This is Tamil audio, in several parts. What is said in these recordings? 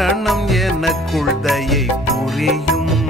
எனக்குள் தயை புரியும்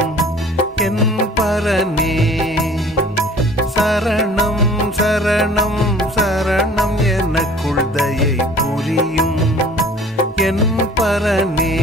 என் பரனே. சரணம் சரணம் சரணம் எனக்குள் தயை புரியும் என் பரனே.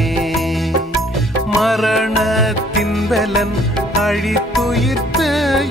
மரணத்தின் பலன் அழித்துயிர்த்த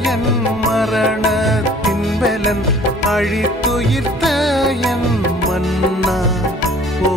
என் மரணத்தின் பலன் அழித்துயிர்த்த என் மன்னா ஓ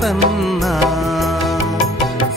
சன்னா.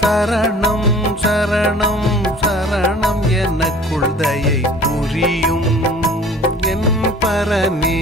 சரணம் சரணம் சரணம் எனக்குள் தயை புரியும் என் பரனே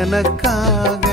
எனக்காக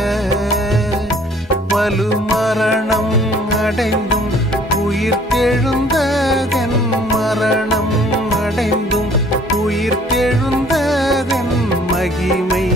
வலுமரணம் அடைந்தும் உயிர் தெழுந்ததன் மரணம் அடைந்தும் உயிர் தெழுந்ததன் மகிமை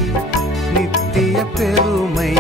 நித்திய பெருமை.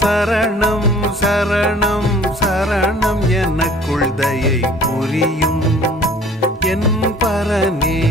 சரணம் சரணம் சரணம் எனக்குள் தயை புரியும் என் பரனே.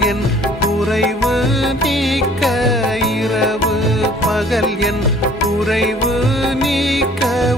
என் குறைவு நீக்க இரவு. பகல் என் குறைவு நீக்க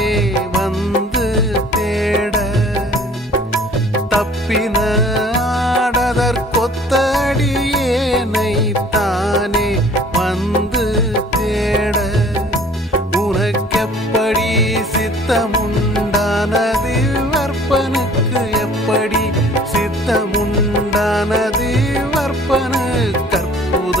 தனது வற்பனு கற்புத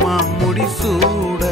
மாமுடி சூட.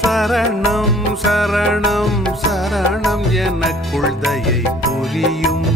சரணம் சரணம் சரணம் எனக்குள் தயை புரியும்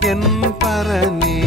என் பரனே.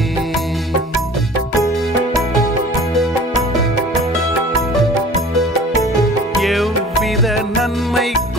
எவ்வித நன்மைக்கு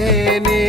அடியேனே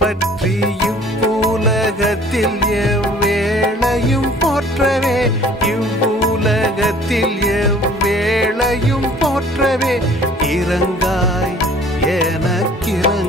பற்றி இவ்வுலகத்தில் எவ்வேளையும் போற்றவே இவ்வுலகத்தில் எவ்வேளையும் போற்றவே இறங்காய் எனக்கிறங்காய்